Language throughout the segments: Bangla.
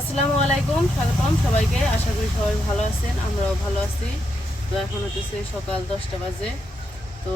আসসালামু আলাইকুম, স্বাগতম সবাইকে। আশা করি সবাই ভালো আছেন, আমরাও ভালো আছি। তো এখন হচ্ছে সকাল দশটা বাজে। তো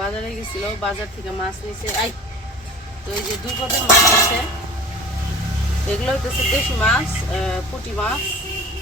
বাজারে গেছিল, বাজার থেকে মাছ নিয়েছে আই, তো এই যে দুই পদের মাছ আছে। এগুলো হচ্ছে দেশি মাছ পুঁটি মাছ,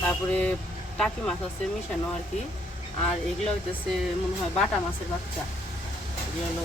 তারপরে টাকি মাছ আছে, মিশানো আর কি। আর এগুলো হইতেছে মনে হয় বাটা মাছের বাচ্চা। এগুলো হলো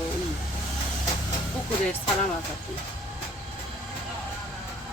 পুকুরের ছাড়া মাছ আর কি।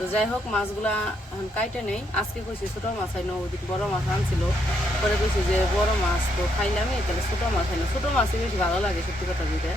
তো যাই হোক, মাছগুলা এখন কাইটে নেই। আজকে কইছে ছোট মাছ আইনো, ওদিকে বড় মাছ আনছিল। পরে কইছে যে বড় মাছ তো খাইলামই তাহলে ছোট মাছ আইনো। ছোট মাছই বেশি ভালো লাগে সত্যি কথা দিতে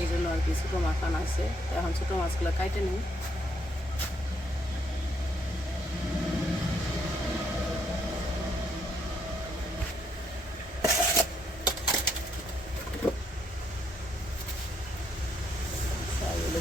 এই জন্য আর কি ছোট মাছ আনা আছে তো এখন ছোট মাছগুলো কাইটে নেই।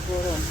গরম।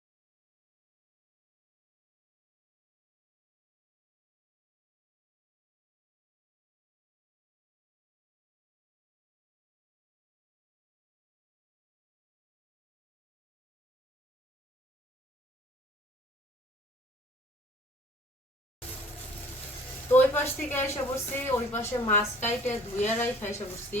তো ওই পাশ থেকে এসে বসছি ওই পাশে মাছ কাইটে ধুয়ে রাইখা এসে বসছি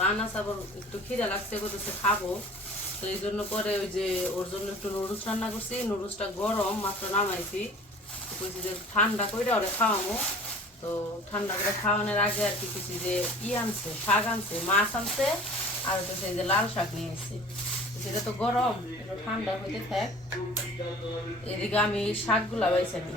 রান্না আবার একটু খিদে লাগছে করতেছে খাব। তো এই জন্য পরে ওই যে ওর জন্য একটু নুডলস রান্না করছি। নুডলসটা গরম মাত্র নামাইছি। কইছি যে ঠান্ডা করে ওরে খাওয়ামো। তো ঠান্ডা করে খাওয়ানোর আগে আর কি কিছু যে ই আনছে শাক আনছে মাছ আনছে আর তো সেই যে লাল শাক নিয়ে এসেছি সেটা তো গরম ঠান্ডা হইতে থাক। এদিকে আমি শাকগুলা বাইছে যে,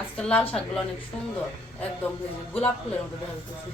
আজকের লাল শাকগুলো অনেক সুন্দর একদম গোলাপ ফুলের মতো দেখা যাচ্ছে।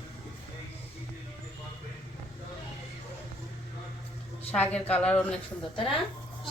শাকের কালার অনেক সুন্দর তাই না?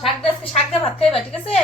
শাক দিয়ে আজকে শাক দিয়ে ভাত খাইবা ঠিক আছে?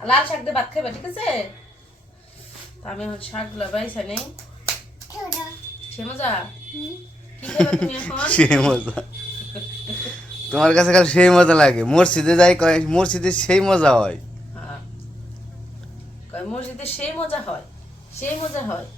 লাল শাক দিয়ে ভাত খাইবা ঠিক আছে? আমি এখন শাকগুলো বাইসা নেই। সে মজা? কি খাইবা তুমি এখন? সেই মজা। তোমার কাছে খালি সেই মজা লাগে। মসজিদে যাই কয় মসজিদে সেই মজা হ্যাঁ। কয় মসজিদে সেই মজা হয় সেই মজা হয়।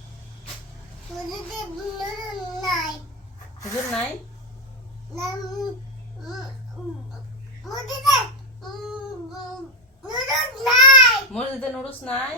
হুজুর নাই। মসজিদে নুডলস নাই?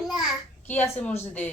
কি আছে মসজিদে?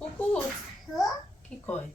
কুকুর কি কয়?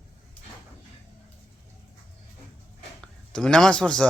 তুমি নামাজ পড়ছ?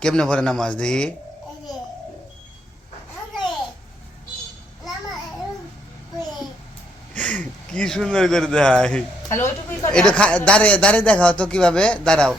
কেমনে পড়ে নামাজ দেখি? কি সুন্দর করে দেখায়। খা- দাঁড়িয়ে দাঁড়িয়ে দেখাও তো কীভাবে দাঁড়াও।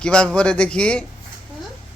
কীভাবে পরে দেখি?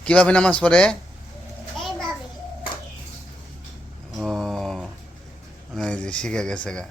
কীভাবে নামাজ পড়ে? ও যে শিখে গেছে গা।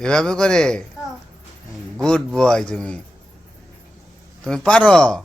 এভাবে করে? গুড বয় তুমি। তুমি পারো?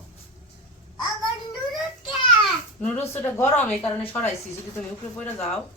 নুডলস ওটা গরম এই কারণে সরাইছি। যদি তুমি উপরে পড়ে যাও।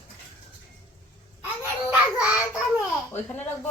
ওইখানে রাখব?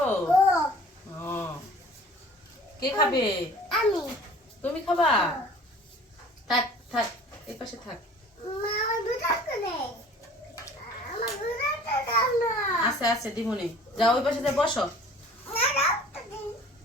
কে খাবে? আমি। তুমি খাবা? থাক থাক এই পাশে থাক। দিমুনি। যাও ওই পাশে যা বসো।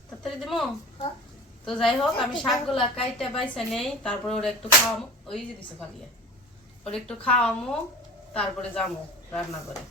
তাড়াতাড়ি দিমু? হ্যাঁ। তো যাই হোক আমি শাকগুলা কাইটা বাইছে নেই তারপরে ওরা একটু খাওয়ামো। ওই যে দিছে ফালিয়া। ওরা একটু খাওয়ামো তারপরে যামো রান্না করে।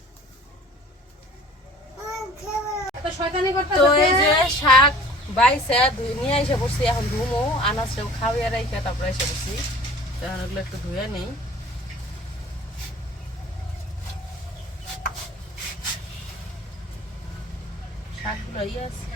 তো এই যে শাক ধুই নিয়ে এসে পড়ছি এখন ধুমো আনাজটা খাওয়াইয়া রাইখা তারপরে এসে পড়ছি। তো ওগুলো একটু ধুয়ে নেই। শাকগুলো ইয়ে আছে।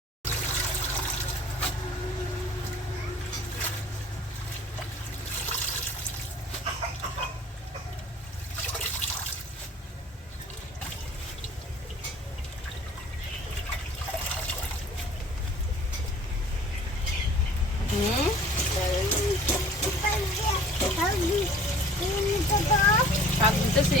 শাক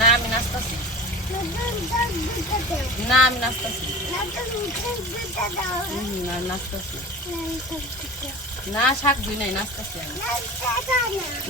না, আমি নাচতেছি। না, আমি নাচতেছি। না নাচতেছি। না, শাক ধুই নাই, নাচতেছি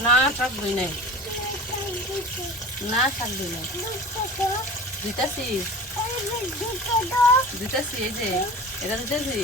না, শাক ধুই নাই। না, শাক ধুই নাই। দিতেছি দিতেছি এই যে, এটা দিতেছি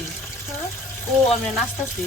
ও আমি নাচতেছি।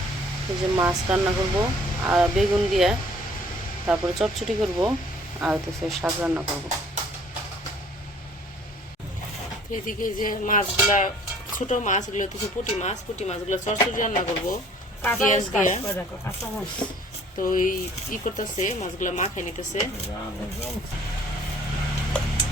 এই যে মাছ রান্না করব আর বেগুন দিয়ে তারপরে চটচটি করব আর হচ্ছে শাক রান্না করব। এদিকে যে মাছগুলা ছোট মাছগুলো হচ্ছে পুঁটি মাছ পুঁটি মাছগুলো চটচটি রান্না করব পেঁয়াজ দিয়ে। তো এই ই করতেছে মাছগুলা মাখাই নিতেছে।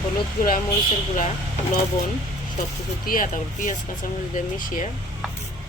হলুদ গুঁড়া মরিচের গুঁড়া লবণ সব কিছু দিয়া তারপর পেঁয়াজ কাঁচামরিচ দিয়ে মিশিয়ে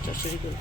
চচড়ি করব।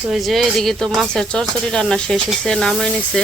তো এই যে এদিকে তো মাছের চরচড়ি রান্না শেষ হয়েছে, নামিয়ে নিছে।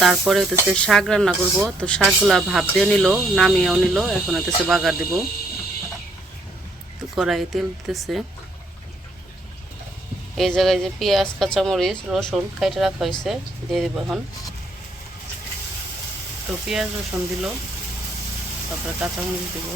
তারপরে হতেছে শাক রান্না করব। তো শাকগুলা ভাপ দিয়ে নিল, নামিয়েও নিল, এখন হতেছে বাগার দিব। তো কড়াইয়ে তেল দিতেছে। এই জায়গায় যে পেঁয়াজ, কাঁচামরিচ, রসুন কাইটে রাখা হয়েছে, দিয়ে দিব এখন। তো পেঁয়াজ, রসুন দিল, তারপরে কাঁচামরিচ দিব।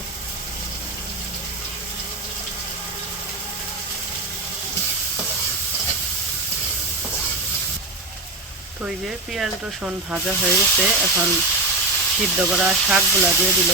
তো এই যে পেঁয়াজ রসুন ভাজা হয়ে গেছে, এখন সিদ্ধ করা শাকগুলা দিয়ে দিল।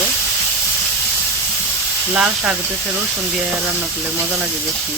লাল শাক হতেছে রসুন দিয়ে রান্না করলে মজা লাগে বেশি।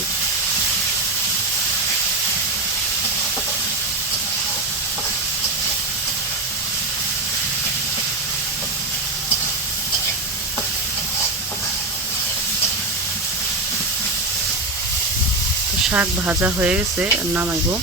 শাক ভাজা হয়ে গেছে, নামাইবো।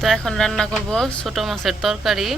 তো এখন রান্না করব ছোট মাছের তরকারি।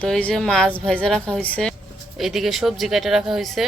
তো এই যে মাছ ভাজা রাখা হয়েছে এইদিকে সবজি কেটে রাখা হয়েছে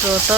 তো তো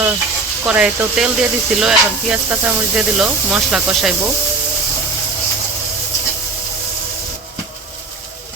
কড়াই তো তেল দিয়ে দিছিল, এখন পেঁয়াজ, কাঁচামরিচ দিয়ে দিল, মশলা কষাইবো।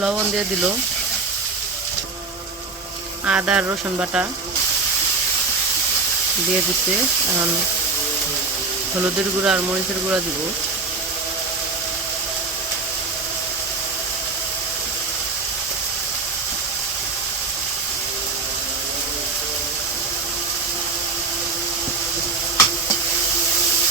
লবণ দিয়ে দিল। আদা রসুন বাটা দিয়ে দিছে, এখন হলুদের গুঁড়া আর মরিচের গুঁড়া দিব।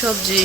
সবজি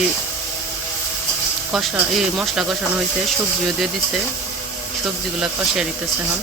কষা এই মশলা কষানো হয়েছে সবজিও দিয়ে দিছে। সবজিগুলা কষিয়ে দিতেছে এখন।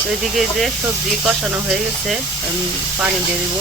তো এদিকে যে সবজি কষানো হয়ে গেছে, আমি পানি দিয়ে দিব।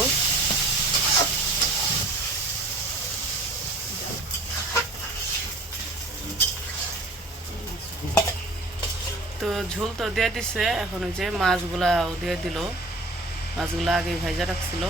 তো ঝোল তো দিয়ে দিছে, এখন ওই যে মাছগুলাও দিয়ে দিল। মাছগুলো আগে ভাইজা রাখছিল।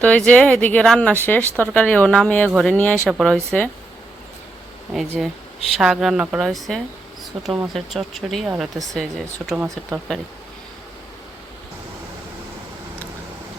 তো এই যে এদিকে রান্না শেষ, তরকারিও নামিয়ে ঘরে নিয়ে আসা পড়া হয়েছে এই যে শাক রান্না করা হয়েছে ছোট মাছের চচ্চড়ি আর হতেছে এই যে ছোট মাছের তরকারি।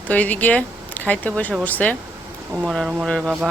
তো এইদিকে খাইতে বসে পড়ছে উমর আর উমরের বাবা।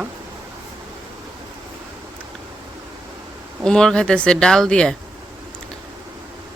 উমর খাইতেছে ডাল দিয়ে।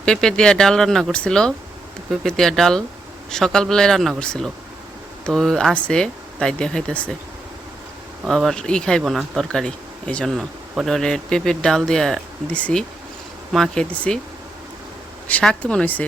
পেঁপে দিয়ে ডাল রান্না করছিল। পেঁপে দিয়ে ডাল সকালবেলায় রান্না করছিল। তো আছে, তাই দেখাইতেছে খাইতেছে। আবার ই খাইব না তরকারি এই জন্য পরে পেঁপের ডাল দিয়ে দিছি, মা খেয়ে দিছি। শাক কেমন হয়েছে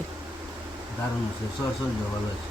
দারুণ হয়েছে সর সর ভালো আছে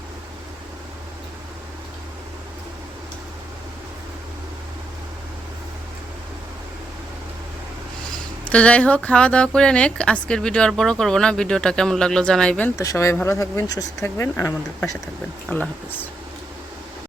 তো যাই হোক, খাওয়া দাওয়া করে নেক। আজকের ভিডিও আর বড় করব না। ভিডিওটা কেমন লাগল জানাইবেন। তো সবাই ভালো থাকবেন, সুস্থ থাকবেন, আর আমাদের পাশে থাকবেন। আল্লাহ হাফিজ।